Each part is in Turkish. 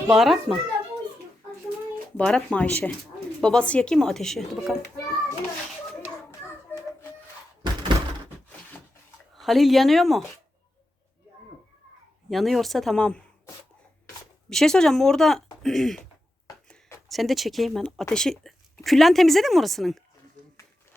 Baharat mı? Baharat mı Ayşe? Babası yakayım mı ateşi? Dur bakalım. Halil yanıyor mu? Yanıyorsa tamam. Bir şey soracağım. Orada seni de çekeyim ben. Ateşi küllen temizledin mi orasının?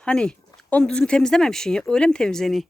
Hani onu düzgün temizlememişsin ya. Öyle mi temizleni?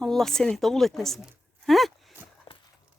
Allah seni davul etmesin. He?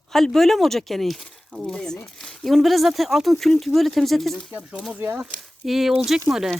Hal böyle mi olacak yani? Allah. Yani E onu biraz zaten altın külüntü böyle temizletir. temizlik yapmış olmaz ya. İyi olacak mı öyle?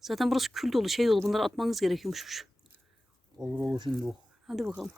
Zaten burası kül dolu şey dolu. Bunları atmanız gerekiyormuş. Olur olur şimdi bu. Hadi bakalım.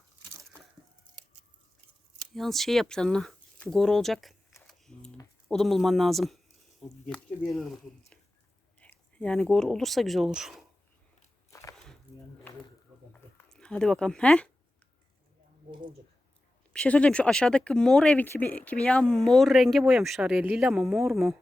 Yalnız şey yap ha. Gor olacak. Odun bulman lazım. O Getir bir yerlere bakalım. Yani gor olursa güzel olur. Hadi bakalım. He? Bir şey söyleyeyim. Şu aşağıdaki mor evin kimi, kimi ya mor renge boyamışlar ya. Lila mı mor mu?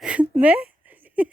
ne?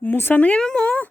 Musa'nın evi mi o?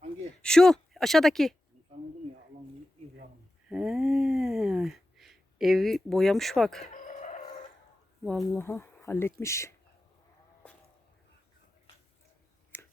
Hangi? Şu aşağıdaki. He. Evi boyamış bak. Vallahi halletmiş.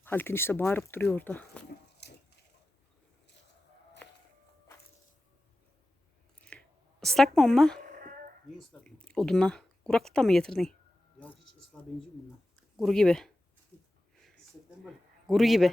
Halkin işte bağırıp duruyor orada. Islak mı ama Niye ısladın? oduna? Kuraklıkta mı getirdin? Ya hiç ısla benziyor mu lan? Guru gibi. Guru gibi.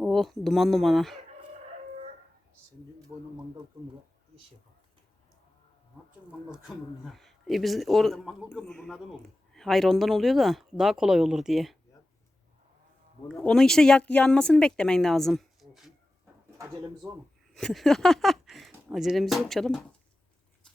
Oh duman dumana. Sen de boynun mangal kömürü iş yapar. Ne yapacaksın mangal kömürünü? E biz or Zaten mangal kömürü bunlardan oluyor. Hayır ondan oluyor da daha kolay olur diye. Onun işte yak yanmasını beklemen lazım. Acelemiz var mı? Acelemiz yok canım.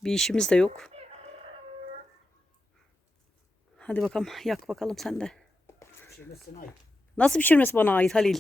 Bir işimiz de yok. Hadi bakalım yak bakalım sen de. Nasıl pişirmesi bana ait Halil?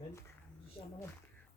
Ben şey.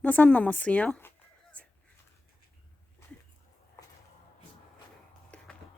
Nasıl anlamazsın ya?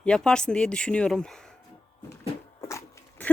Yaparsın diye düşünüyorum.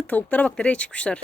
Tavuklara bak nereye çıkmışlar.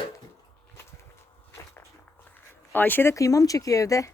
Ayşe de kıyma mı çekiyor evde?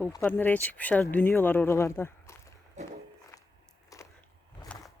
Tavuklar nereye çıkmışlar? Dönüyorlar oralarda.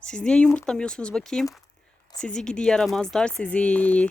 Siz niye yumurtlamıyorsunuz bakayım? Sizi gidi yaramazlar sizi.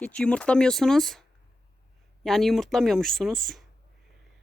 Hiç yumurtlamıyorsunuz. Yani yumurtlamıyormuşsunuz.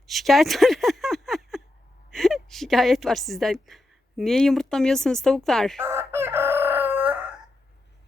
Şikayet var. Şikayet var sizden. Niye yumurtlamıyorsunuz tavuklar?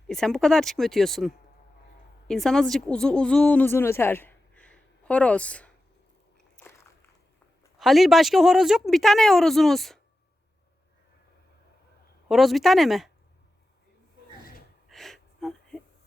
E sen bu kadar çıkma ötüyorsun. İnsan azıcık uzun uzun uzun öter. Horoz. Halil başka horoz yok mu? Bir tane horozunuz. Horoz bir tane mi?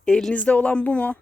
Elinizde olan bu mu?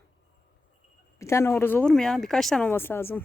Bir tane horoz olur mu ya? Birkaç tane olması lazım.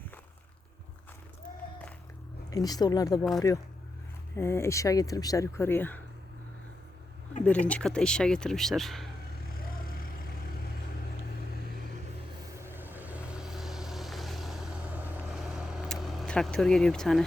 Enişte oralarda bağırıyor. Ee, eşya getirmişler yukarıya. Birinci kata eşya getirmişler. Traktör geliyor bir tane.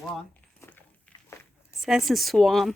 Soğan. Sensin soğan.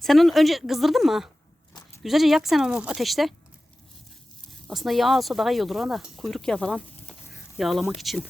Sen onu önce kızdırdın mı? Güzelce yak sen onu ateşte. Aslında yağ alsa daha iyi olur ama kuyruk yağı falan yağlamak için.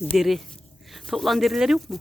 Deri. Tavukların derileri yok mu?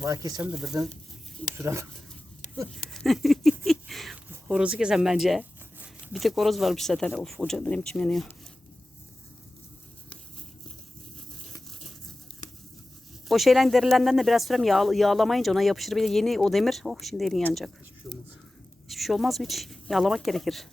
Var kesem de birden sürem. Horozu kesen bence. Bir tek horoz varmış zaten. Of ocak benim içim yanıyor. O şeylerin derilerinden de biraz sürem yağ, yağlamayınca ona yapışır. Bir de yeni o demir. Oh şimdi elin yanacak. Hiçbir şey olmaz. Hiçbir şey olmaz mı hiç? Yağlamak gerekir.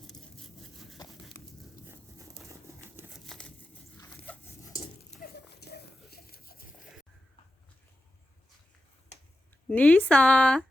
Nisa.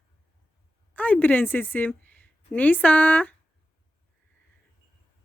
Ay prensesim. Nisa.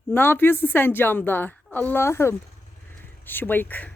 Ne yapıyorsun sen camda? Allah'ım. Şu bayık.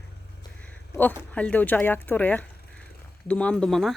Oh Halide ocağı yaktı oraya. Duman dumana.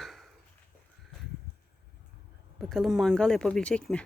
Bakalım mangal yapabilecek mi?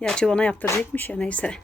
Gerçi bana yaptıracakmış ya neyse.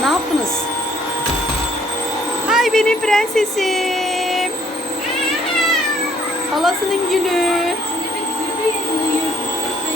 Ne yaptınız? Ay benim prensesim. Halasının gülü.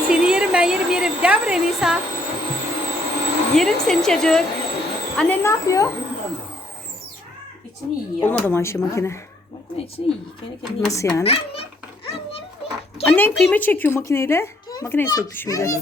Seni yerim ben yerim yerim. Gel buraya Nisa. Yerim seni çocuk. Annen ne yapıyor? İçini yiyor. Olmadı mı Ayşe makine? Makine içini yiyor. Kendi kendine Nasıl yani? Annen kıyma çekiyor makineyle. Makineyi söktü şimdi.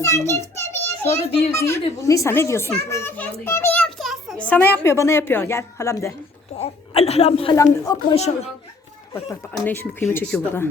Şu anda bir değil de bunu Nisa ne diyorsun? Sana yapmıyor bana yapıyor. Gel halam de. Al halam halam. Hop maşallah. Bak bak bak annen şimdi kıyma çekiyor burada.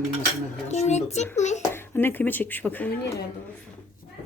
Yemekçik mi? Annen kıyma çekmiş bak.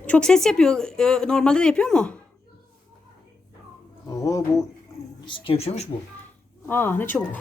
Çok ses yapıyor. Ee, normalde de yapıyor mu? Oho bu gevşemiş bu. Aa ne çabuk.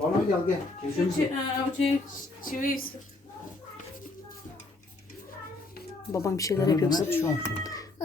Bana gel gel. Gevşemiş. bu. Babam bir şeyler yapıyor kızım. Şu an şu.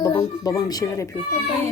Babam, babam bir şeyler yapıyor.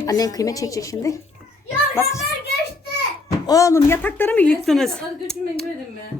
Annen kıyma çekecek şimdi. Bak. Oğlum yatakları mı yıktınız?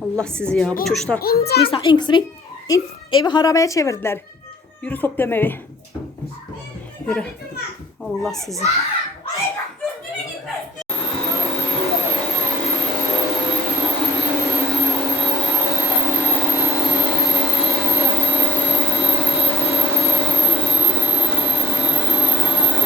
Allah sizi ya bu çocuklar. Nisa in kızım in. İn. Evi harabeye çevirdiler. Yürü toplam evi. Yürü. Allah sizi.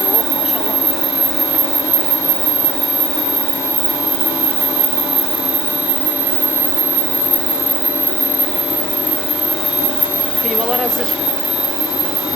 Oh, maşallah. Kıymalar hazır.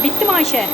Bitti mi Ayşe?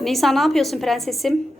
Nisa ne yapıyorsun prensesim?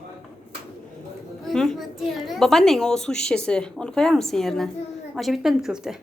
Batıyoruz. Babaannen o su şişesi. Onu koyar mısın yerine? Ayşe bitmedi mi köfte?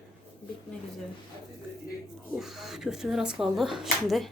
Bitmek üzere. Köfteler az kaldı. Şimdi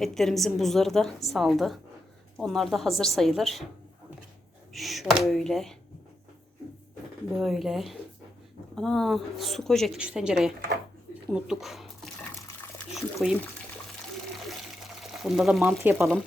etlerimizin buzları da saldı. Onlar da hazır sayılır. Şöyle. Böyle. Ana su koyacaktık şu tencereye. Unuttuk. Şunu koyayım. Bunda da mantı yapalım.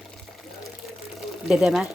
Dedeme.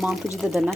Mantıcı dedeme.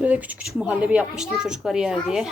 De küçük küçük muhallebi yapmıştım çocuklar yer diye.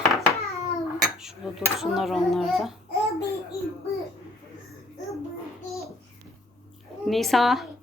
Şurada dursunlar onlar da. Nisa.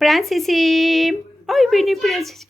Prensesim. Ay benim prensesim.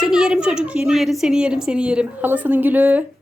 Seni yerim çocuk. Yeni yerim seni yerim seni yerim. Halasının gülü.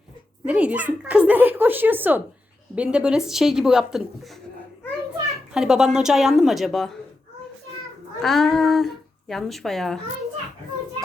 Nereye gidiyorsun? Kız nereye koşuyorsun? Beni de böyle şey gibi yaptın. Hani babanın ocağı yandı mı acaba? Aa, yanmış bayağı.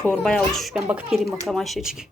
Kor bayağı olmuş. Ben bakıp geleyim bakalım Ayşecik.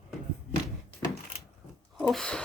Of.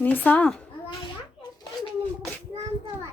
Nisa. Allah yapıyorsun benim buzdolabım da var.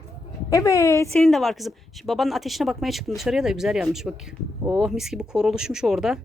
Evet senin de var kızım. Şimdi babanın ateşine bakmaya çıktım dışarıya da güzel yanmış bak. Oh mis gibi kor oluşmuş orada.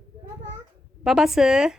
Babası.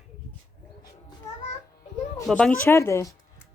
Baban içeride.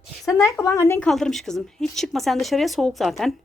Sen ayakkabını annen kaldırmış kızım. Hiç çıkma sen dışarıya soğuk zaten.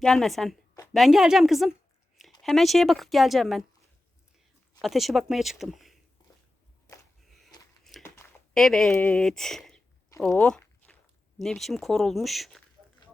Gelme sen. Ben geleceğim kızım. Hemen şeye bakıp geleceğim ben. Ateşe bakmaya çıktım. Evet. Oh. Ne biçim kor olmuş.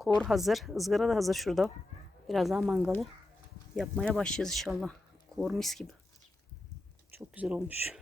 Kor hazır. ızgara da hazır şurada. Biraz daha mangalı yapmaya başlayacağız inşallah. Kor mis gibi. Çok güzel olmuş.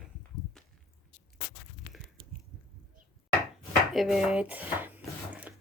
Evet.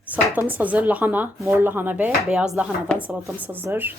Salatamız hazır. Lahana, mor lahana ve beyaz lahanadan salatamız hazır.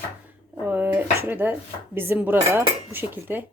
Ee, şurada da bizim burada bu şekilde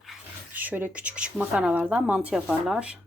şöyle küçük küçük makarnalardan mantı yaparlar.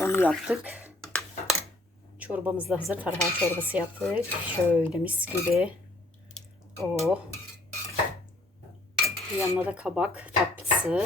Onu yaptık. Çorbamız da hazır. Tarhana çorbası yaptık. Şöyle mis gibi. Oh. Yanına da kabak tatlısı.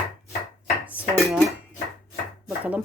Sonra bakalım.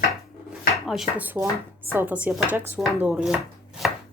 Ayşe de soğan salatası yapacak. Soğan doğruyor.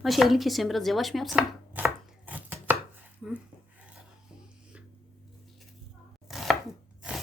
Ayşe elini keseyim biraz yavaş mı yapsam?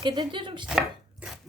Dikkat ediyorum işte.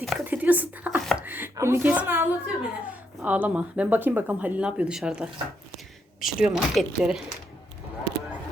Dikkat ediyorsun. Ama elini kes. sonra ağlatıyor beni. Ağlama. Ben bakayım bakalım Halil ne yapıyor dışarıda. Pişiriyor mu etleri?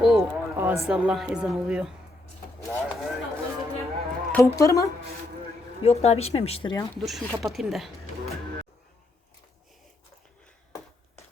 Oo, azallah ezan oluyor. Tavukları mı? Yok daha pişmemiştir ya. Dur şunu kapatayım da.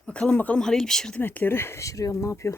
Bakalım bakalım Halil pişirdi mi etleri? Pişiriyor mu, ne yapıyor?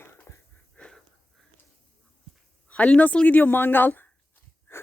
Halil nasıl gidiyor mangal?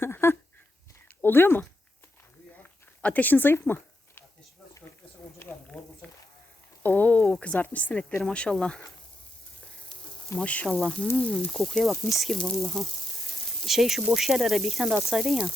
Oluyor mu? Ateşin zayıf mı? Oo kızartmışsın etleri maşallah. Maşallah. Hmm, kokuya bak mis gibi vallahi. Şey şu boş yerlere bir iki tane de atsaydın ya.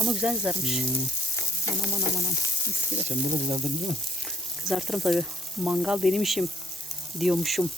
Ama güzel kızarmış. Aman aman aman aman. Mis gibi. Sen böyle kızardın değil mi? Kızartırım tabii. Mangal benim işim diyormuşum.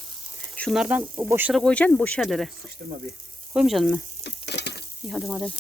Şunlardan o boşlara koyacaksın mı boş yerlere? Sıkıştırma bir. Koymayacaksın mı? İyi hadi madem.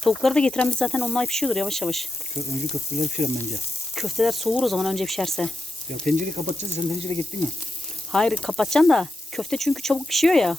Tavukları da getiren biz zaten onlar pişiyordur yavaş yavaş. Önce köfteleri pişirelim bence. Köfteler soğur o zaman önce pişerse. Ya tencereyi kapatacağız. Sen tencere gittin mi? Hayır kapatacaksın da köfte çünkü çabuk pişiyor ya.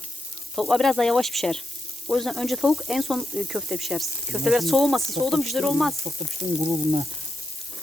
Tavuklar biraz daha yavaş pişer. O yüzden önce tavuk en son e, köfte pişer. Köfte biraz soğumasın. Soğudu mu güzel olmaz. Çok da pişti mi gurur bunlar.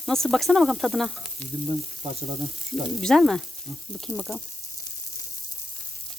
Nasıl baksana bakalım tadına. Yedim ben parçalardan. Şu da. Güzel mi? Bakayım bakalım.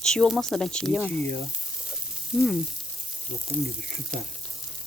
Çiğ olmazsa ben çiğ yemem. çiğ ya. Hmm. Lokum gibi süper.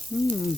Hmm.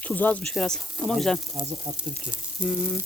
Tuzu azmış biraz ama güzel. Ağzı attır ki. Hmm.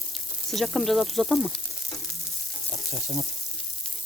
Sıcakken biraz daha tuz atan mı? Atacaksan at.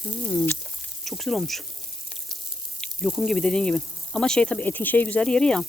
Hmm. Çok güzel olmuş. Lokum gibi dediğin gibi. Ama şey tabii etin şey güzel yeri ya.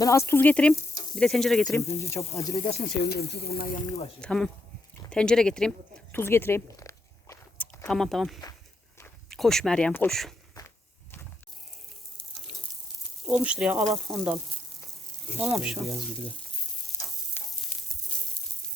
Ben az tuz getireyim. Bir de tencere getireyim. Önce çok acele edersen sevinirim. Çünkü bunlar yanmaya başlıyor. Tamam. Tencere getireyim. Tuz getireyim. Tamam tamam. Koş Meryem koş. Olmuştur ya al al onu da al. Olmamış mı? Beyaz gibi de.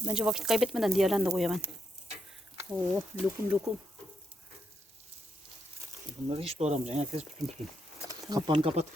Bence vakit kaybetmeden diğerlerini de koy hemen. Oo lokum lokum. Bunları hiç doğramayacaksın. Herkes bütün bütün. Kapağını kapat.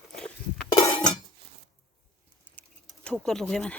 Tavukları da koy hemen.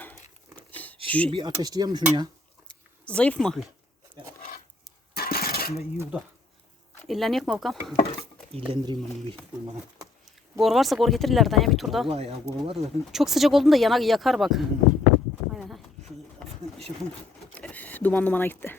Şimdi bir ateşleyelim şunu ya. Zayıf mı? Şimdi iyi oldu. Ellerini yakma bakalım. İllendireyim onu bir durmadan. Gor varsa gor getir ileriden ya bir tur daha. Vay ya bu var zaten. Çok sıcak olduğunda yanar yakar bak. Aynen. Şey yapalım. Duman dumana gitti.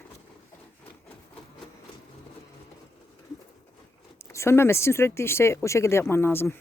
Sönmemesi için sürekli işte o şekilde yapman lazım.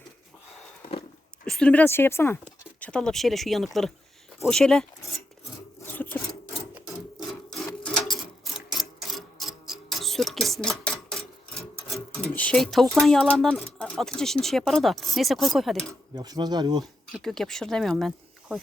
Üstünü biraz şey yapsana. Çatalla bir şeyle şu yanıkları. O şeyle sürt sürt. Sürt gitsin. Şey tavuktan yağlandan atınca şimdi şey yapar o da. Neyse koy koy hadi. Yapışmaz galiba o. Yok yok yapışır demiyorum ben. Koy.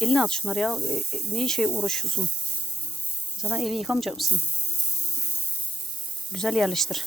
Eline at şunları ya. E, e, niye şey uğraşıyorsun? Zaten elini yıkamayacak mısın? Güzel yerleştir.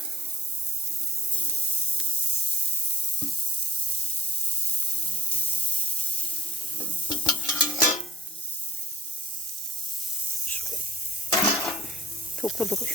Tavukları da koy.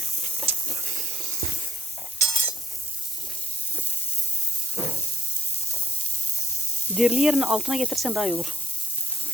Derili yerini altına getirsen daha iyi olur.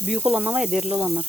Büyük olanlar var ya derili olanlar.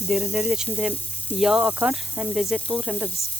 Derileri de şimdi hem yağ akar hem lezzetli olur hem de kız,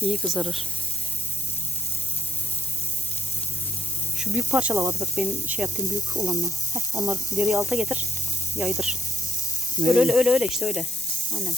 iyi kızarır. Şu büyük parçalar vardı bak benim şey yaptığım büyük olanlar. Heh, onları deriyi alta getir. Yaydır. Öyle öyle öyle öyle işte öyle. Aynen.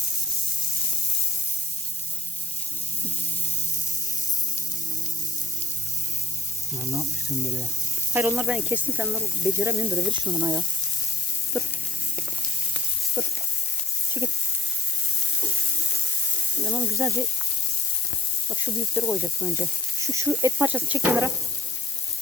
Ne yapmışsın böyle ya? Hayır onlar ben kestim sen onları beceremiyorsun böyle ver şunu bana ya. Dur. Dur. Çekil. Ben onu güzelce bak şu büyükleri koyacaksın önce. Şu şu et parçasını çek kenara.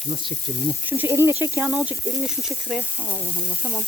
Nasıl çekeceğim onu? Şunu şu elinle çek ya ne olacak? Elinle şunu çek şuraya. Allah Allah tamam.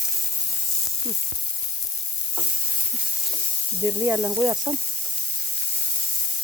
Hı. Dirli yerlerine koyarsam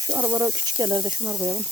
şu aralara küçük yerlere de şunları koyalım.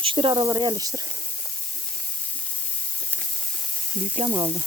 Küçükleri aralara yerleştir. Büyükler mi kaldı?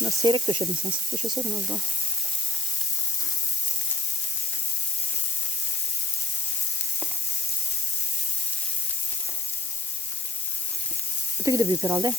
Bunları seyrek döşedin sen. Sık döşeseydin az daha. Öteki de büyük herhalde.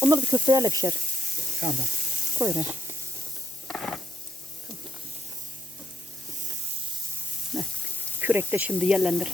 Onlar da köftelerle pişer. Tamam. Koy oraya. Heh, Kürekte şimdi yerlendir.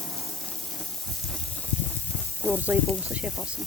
Zor zayıf olursa şey yaparsın.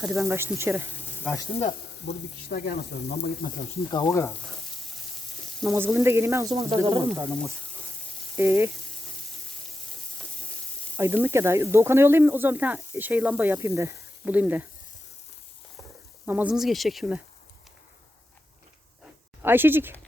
Hadi ben kaçtım içeri. Kaçtın da burada bir kişi daha gelmesi lazım. Lamba gitmesi lazım. Şimdi kahve karardı. Namaz kılayım da geleyim ben o zaman kadar kalırım. kalmadı namaz. Ee, aydınlık ya da Doğukan'a yollayayım o zaman bir tane şey lamba yapayım da bulayım da. Namazımız geçecek şimdi. Ayşecik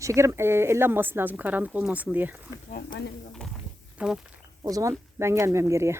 Şekerim e, ellenmesi lazım karanlık olmasın diye. Tamam bak. Tamam. O zaman ben gelmiyorum geriye.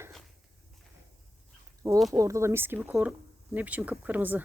Oh orada da mis gibi kor. Ne biçim kıpkırmızı.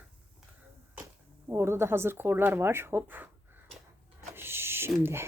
Orada da hazır korlar var. Hop. Şimdi.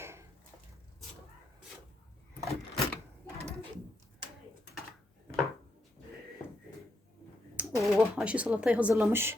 Oo, Ayşe salatayı hazırlamış.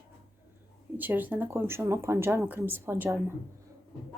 İçerisine ne koymuş onu? Pancar mı? Kırmızı pancar mı?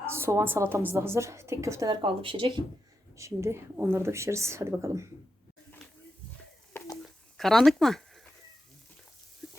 Soğan salatamız da hazır. Tek köfteler kaldı pişecek. Şimdi onları da pişiririz. Hadi bakalım. Karanlık mı?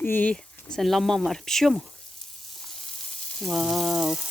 İyi. Sen lamban var. Pişiyor mu? Wow.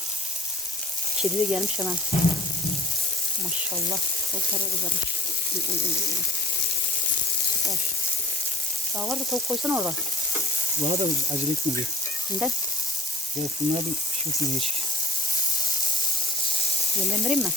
Kedi de gelmiş hemen. Maşallah. Uy, uy, uy. Süper. Daha var da tavuk koysana orada. Daha da acele etme diyor. Neden? Ya bunlar bir pişirsin değişik. Yerlendireyim mi?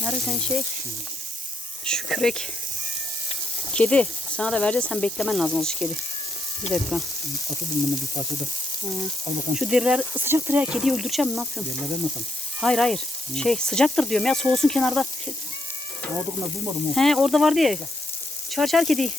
Nerede senin şey? Şu kürek. Kedi. Sana da vereceğiz. Sen beklemen lazım azıcık kedi. Bir dakika. Atıldım bana bir parça da. Hı. Al bakalım. Şu deriler sıcaktır ya. Kediyi öldüreceğim. Ne yapıyorsun? Yerlere bakalım. Hayır hayır. Şey sıcaktır diyorum ya. Soğusun kenarda. Şey- Orada bunlar bulmadım o. He orada var diye. Çağır çağır kediyi.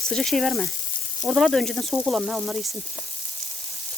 Sıcak şey verme. Orada var da önceden soğuk olan ne onları yesin.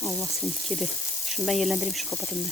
Allah seni kedi. Şunu ben yerlendireyim şunu kapatayım da.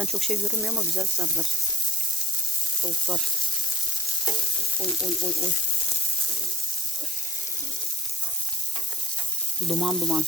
Işıktan çok şey görünmüyor ama güzel kızardılar. Tavuklar. Oy oy oy oy. Duman duman.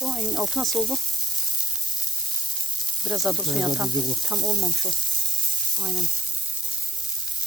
O en altı nasıl oldu? Biraz daha dursun Biraz ya daha tam, duracak o. tam olmamış o. Aynen.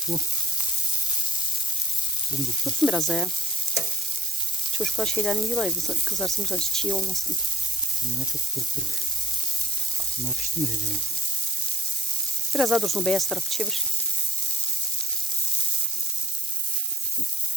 Bu. Bunu dursun. Dursun biraz daha ya. Çocuklar şeyden yiyorlar ya, kızar- kızarsın güzel çiğ olmasın. Bunlar çok kırık kırık. Bunlar pişti mi acaba? Biraz daha dursun beyaz tarafı çevir.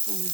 Aynen.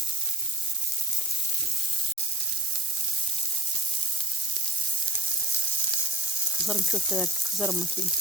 Kızarım köfteler, kızarım bakayım.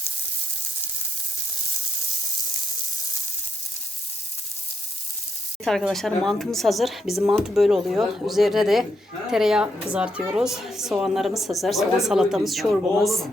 Evet arkadaşlar mantımız hazır. Bizim mantı böyle oluyor. Üzerine de tereyağı kızartıyoruz. Soğanlarımız hazır. Soğan salatamız, çorbamız.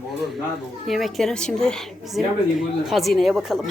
Yemeklerimiz şimdi bizim hazineye bakalım.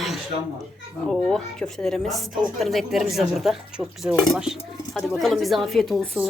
Oo köftelerimiz, tavukların etlerimiz de burada. Çok güzel oldular. Hadi bakalım bize afiyet olsun.